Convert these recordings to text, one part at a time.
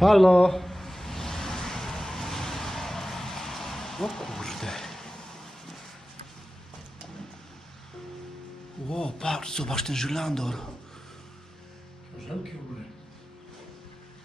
Halo? O kurde. Ło, patrz, zobacz ten żylandor. Żelki u góry.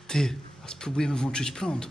Ty, a spróbujemy włączyć prąd.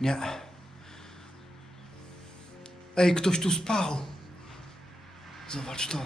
Nie. Ej, ktoś tu spał. Zobacz to.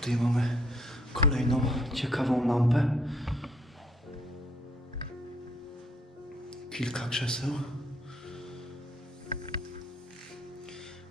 Tutaj mamy kolejną ciekawą lampę. Kilka krzeseł.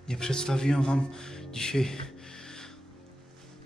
Nie przedstawiłem Wam dzisiaj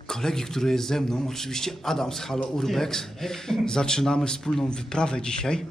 kolegi, który jest ze mną. Oczywiście Adam z Halo Urbex. Zaczynamy wspólną wyprawę dzisiaj.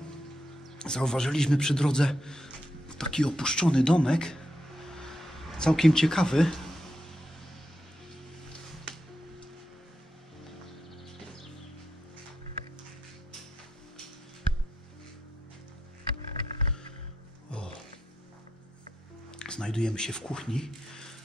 Zauważyliśmy przy drodze taki opuszczony domek. Całkiem ciekawy. Znajdujemy się w kuchni.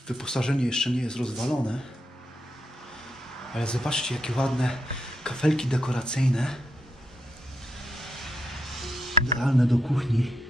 Wyposażenie jeszcze nie jest rozwalone. Ale zobaczcie, jakie ładne kafelki dekoracyjne. Idealne do kuchni.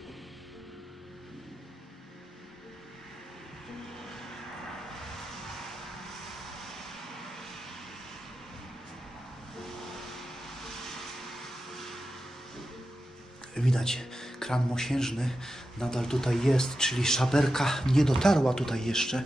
Widać, kran mosiężny nadal tutaj jest, czyli szaberka nie dotarła tutaj jeszcze.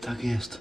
Tak jest.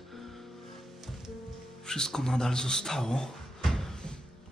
Wszystko nadal zostało.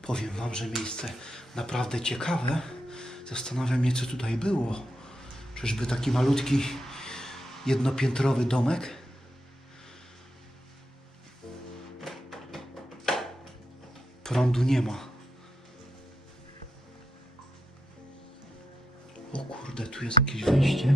Powiem Wam, że miejsce naprawdę ciekawe. Zastanawiam mnie, co tutaj było. Czyżby taki malutki, jednopiętrowy domek? Prądu nie ma. O kurde, tu jest jakieś wejście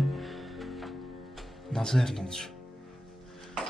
na zewnątrz.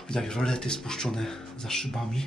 Widać rolety spuszczone za szybami.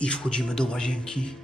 I wchodzimy do łazienki.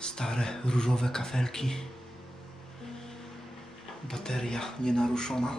Stare różowe kafelki. Bateria nienaruszona.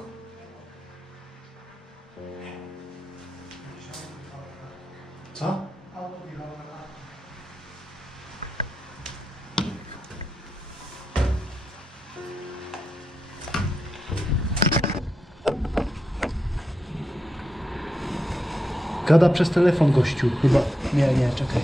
Gada przez telefon gościu. Chyba. Nie, nie, czekaj.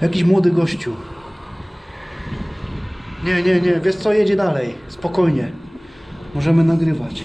Jakiś młody gościu. Nie, nie, nie. Wiesz co, jedzie dalej. Spokojnie. Możemy nagrywać.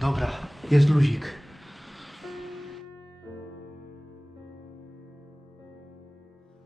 Dobra, jest luzik.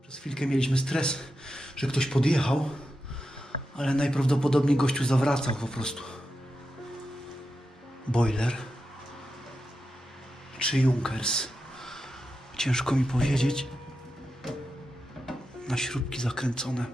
Przez chwilkę mieliśmy stres, że ktoś podjechał. Ale najprawdopodobniej gościu zawracał po prostu. Boiler. Czy Junkers? Ciężko mi powiedzieć. Na śrubki zakręcone.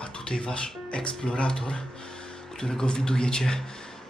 A tutaj wasz eksplorator, którego widujecie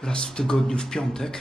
raz w tygodniu w piątek.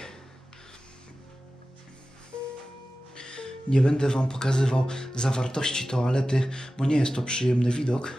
Nie będę Wam pokazywał zawartości toalety, bo nie jest to przyjemny widok.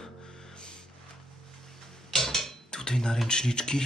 Tutaj na ręczniczki.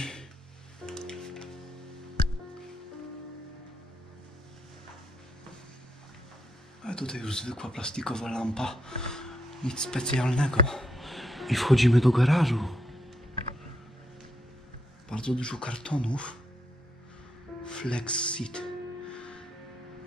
A tutaj już zwykła plastikowa lampa. Nic specjalnego. I wchodzimy do garażu. Bardzo dużo kartonów. Flex seat.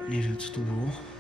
Nie wiem co to było.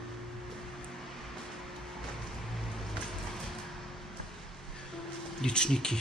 Liczniki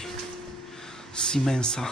Siemensa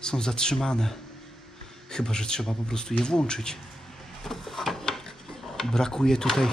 są zatrzymane. Chyba, że trzeba po prostu je włączyć. Brakuje tutaj.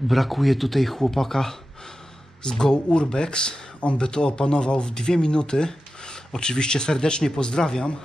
Brakuje tutaj chłopaka z Go Urbex. On by to opanował w dwie minuty. Oczywiście serdecznie pozdrawiam.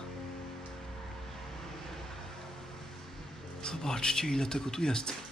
Zobaczcie, ile tego tu jest.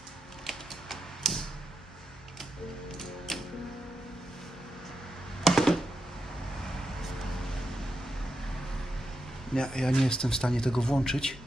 Nie, ja nie jestem w stanie tego włączyć.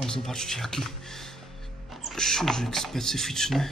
O, zobaczcie, jaki krzyżyk specyficzny.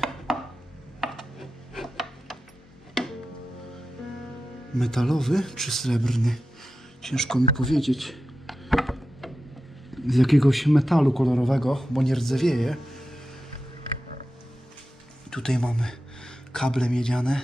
Metalowy czy srebrny? Ciężko mi powiedzieć. Z jakiegoś metalu kolorowego, bo nie rdzewieje. Tutaj mamy kable miedziane.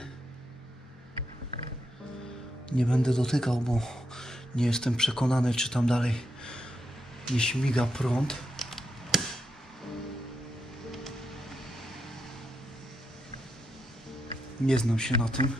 Nie będę dotykał, bo nie jestem przekonany, czy tam dalej nie śmiga prąd. Nie znam się na tym.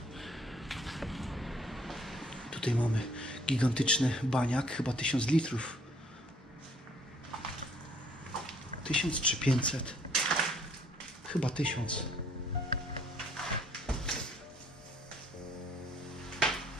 Tutaj mamy gigantyczny baniak, chyba 1000 litrów. 1000 czy 500? Chyba 1000.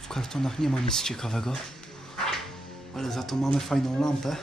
W kartonach nie ma nic ciekawego, ale za to mamy fajną lampę.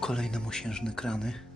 Kolejne mosiężne krany.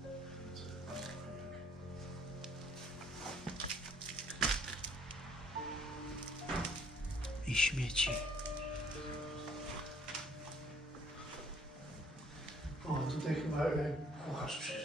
O, tutaj chyba e, kucharz przyszedł.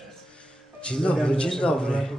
Dzień dobry, dzień dobry.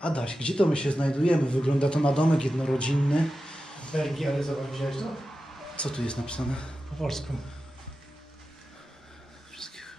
Adaś, gdzie to my się znajdujemy? Wygląda to na domek jednorodzinny. Belgii, ale zobacz, widziałeś to? Co tu jest napisane? Po polsku. Wszystkich.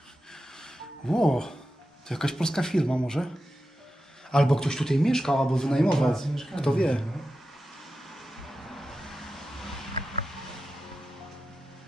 Ło, to jakaś polska firma może? Albo ktoś tutaj mieszkał, albo wynajmował. Kto wie? No.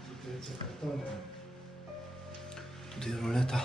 Tutaj co kartony. Tutaj roleta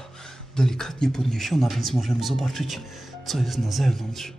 delikatnie podniesiona, więc możemy zobaczyć, co jest na zewnątrz.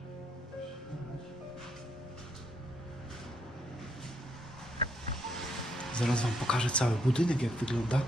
Zaraz Wam pokażę cały budynek, jak wygląda.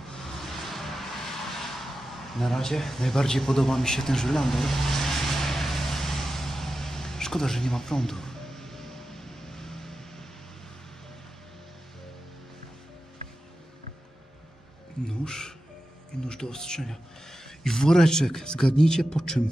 Na razie najbardziej podoba mi się ten żelander. Szkoda, że nie ma prądu. Nóż i nóż do ostrzenia. I woreczek. Zgadnijcie po czym.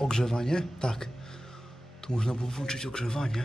Ogrzewanie? Tak. Tu można było włączyć ogrzewanie.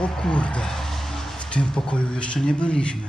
O kurde. W tym pokoju jeszcze nie byliśmy.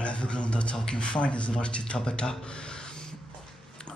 Ale wygląda całkiem fajnie. Zobaczcie, tapeta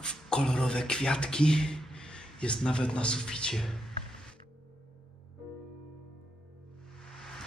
w kolorowe kwiatki. Jest nawet na suficie.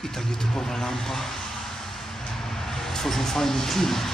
I ta nietypowa lampa tworzą fajny klimat.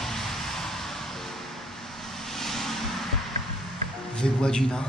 Wygładzina.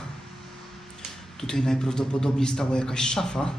Tutaj najprawdopodobniej stała jakaś szafa.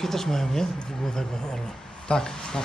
Ruskie też mają, nie? Wygłowego orła. Tak, tak.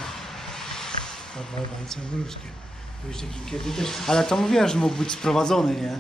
Jeszcze kiedy też. Ale to mówię, że mógł być sprowadzony, nie?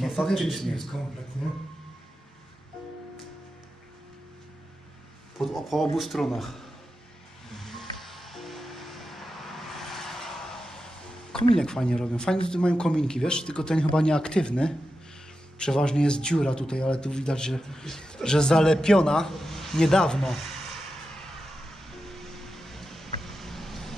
No, faktycznie. jest komplet, nie? Po, po obu stronach. Kominek fajnie robią. Fajnie tutaj mają kominki, wiesz? Tylko ten chyba nieaktywny. Przeważnie jest dziura tutaj, ale tu widać, że, że zalepiona niedawno.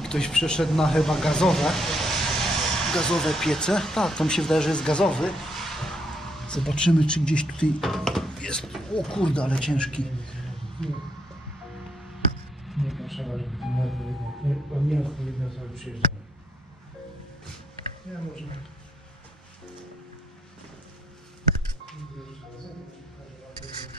I ktoś przeszedł na chyba gazowe. Gazowe piece. Tak, to mi się wydaje, że jest gazowy. Zobaczymy, czy gdzieś tutaj jest. O kurde, ale ciężki. Nie potrzeba, żeby to nie, o nieodpowiednie osoby przyjeżdżały. Ja może...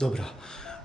Dobra,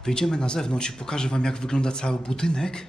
wyjdziemy na zewnątrz i pokażę Wam, jak wygląda cały budynek.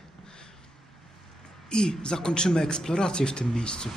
I zakończymy eksplorację w tym miejscu.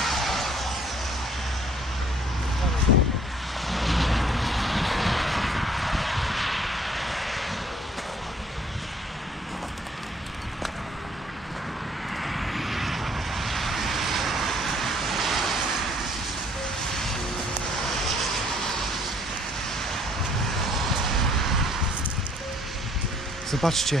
Zobaczcie,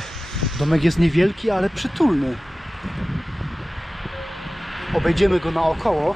domek jest niewielki, ale przytulny. Obejdziemy go naokoło.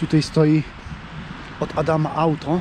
Tutaj stoi od Adama auto.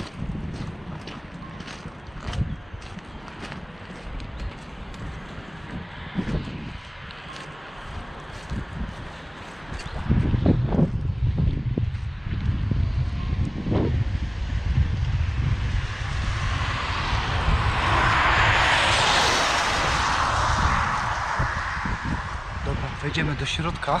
Dobra, wejdziemy do środka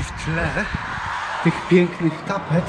i w tle tych pięknych tapet,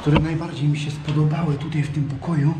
które najbardziej mi się spodobały tutaj w tym pokoju,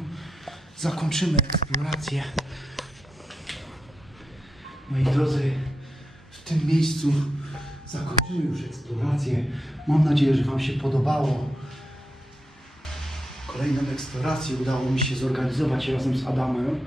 zakończymy eksplorację. Moi drodzy, w tym miejscu zakończymy już eksplorację. Mam nadzieję, że Wam się podobało. Kolejną eksplorację udało mi się zorganizować razem z Adamem.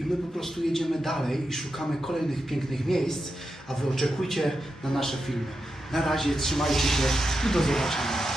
I my po prostu jedziemy dalej i szukamy kolejnych pięknych miejsc, a Wy oczekujcie na nasze filmy. Na razie trzymajcie się i do zobaczenia.